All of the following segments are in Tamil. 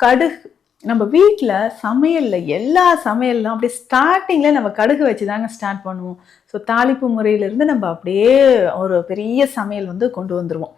கடுகு. நம்ம வீட்டில் சமையலில் எல்லா சமையல்லாம் அப்படியே ஸ்டார்டிங்கில் நம்ம கடுகு வச்சு தாங்க ஸ்டார்ட் பண்ணுவோம். ஸோ தாளிப்பு முறையிலேருந்து நம்ம அப்படியே ஒரு பெரிய சமையல் வந்து கொண்டு வந்துடுவோம்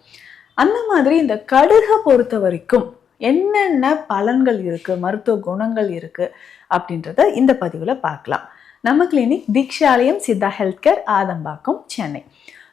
அந்த மாதிரி இந்த கடுகை பொறுத்த வரைக்கும் என்னென்ன பலன்கள் இருக்குது மருத்துவ குணங்கள் இருக்குது அப்படின்றத இந்த பதிவில் பார்க்கலாம். நம்ம clinic Deekshalayam Siddha health care Adambakkam Chennai.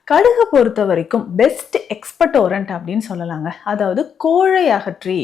கடுகை பொறுத்த வரைக்கும் பெஸ்ட் எக்ஸ்பர்டோரண்ட் அப்படின்னு சொல்லலாங்க. அதாவது கோழை அகற்றி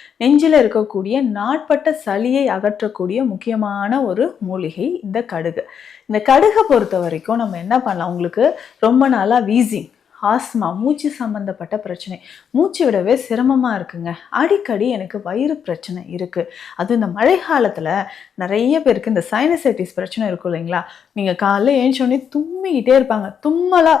நெஞ்சில் இருக்கக்கூடிய நாட்பட்ட சளியை அகற்றக்கூடிய முக்கியமான ஒரு மூலிகை இந்த கடுகு. இந்த கடுகை பொறுத்த வரைக்கும் நம்ம என்ன பண்ணலாம்? உங்களுக்கு ரொம்ப நாளாக வீசிங் ஆஸ்மா மூச்சு சம்மந்தப்பட்ட பிரச்சனை. மூச்சு விடவே சிரமமாக இருக்குங்க. அடிக்கடி எனக்கு வயிறு பிரச்சனை இருக்குது அதுவும் இந்த மழை காலத்தில் நிறைய பேருக்கு இந்த சைனசைட்டிஸ் பிரச்சனை இருக்கும் இல்லைங்களா? நீங்கள் காலைல ஏஞ்சோடனே தும்மிக்கிட்டே இருப்பாங்க. தும்மலாக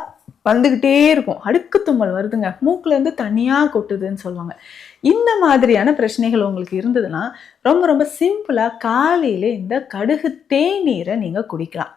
வந்துக்கிட்டே இருக்கும். அடுக்கு தும்மல் வருதுங்க. மூக்குலேருந்து தனியாக கொட்டுதுன்னு சொல்லுவாங்க. இந்த மாதிரியான பிரச்சனைகள் உங்களுக்கு இருந்ததுன்னா ரொம்ப ரொம்ப சிம்பிளாக காலையிலே இந்த கடுகு தேநீரை நீங்கள் குடிக்கலாம்.